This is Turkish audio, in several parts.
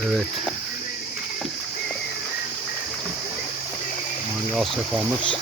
Evet. Mangal sefamız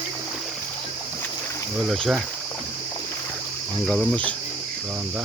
böylece mangalımız şu anda.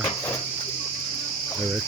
Evet.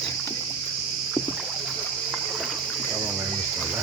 Tamam elimiz böyle.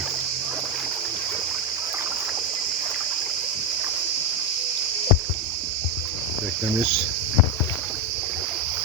Teknemiz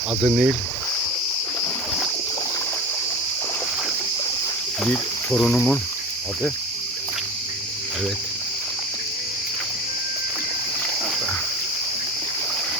adı Nil bir torunumun adı. Evet.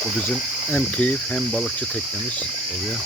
Bu bizim hem keyif hem balıkçı teknemiz oluyor.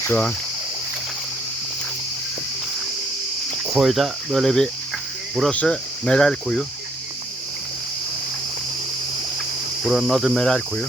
Şu an koyda böyle bir burası Meral Koyu. Buranın adı Meral Koyu.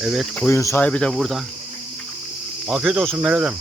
Evet koyun sahibi de burada. Afiyet olsun Meral Hanım.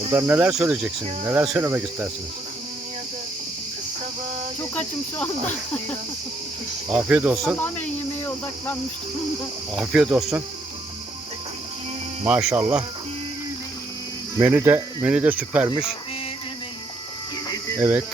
Buradan neler söyleyeceksiniz? Neler söylemek istersiniz? Çok açım şu anda. Afiyet olsun. Tamamen yemeğe odaklanmış durumda. Afiyet olsun. Maşallah. Menü de menü de süpermiş. Evet.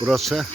Burası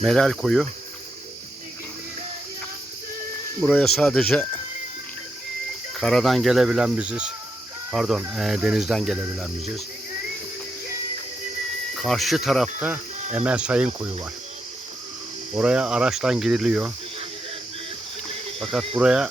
Meral Koyu. Buraya sadece karadan gelebilen biziz. Pardon, e, denizden gelebilen biziz. Karşı tarafta Emel Sayın Koyu var. Oraya araçtan giriliyor. Fakat buraya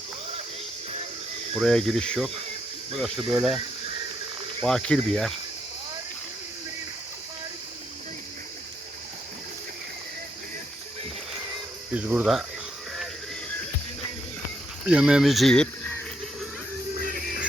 buraya giriş yok. Burası böyle bakir bir yer. Biz burada yemeğimizi yiyip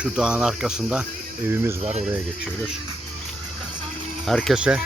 şu dağın arkasında evimiz var oraya geçiyoruz. Herkese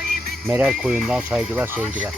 Meral Koyun'dan saygılar sevgiler.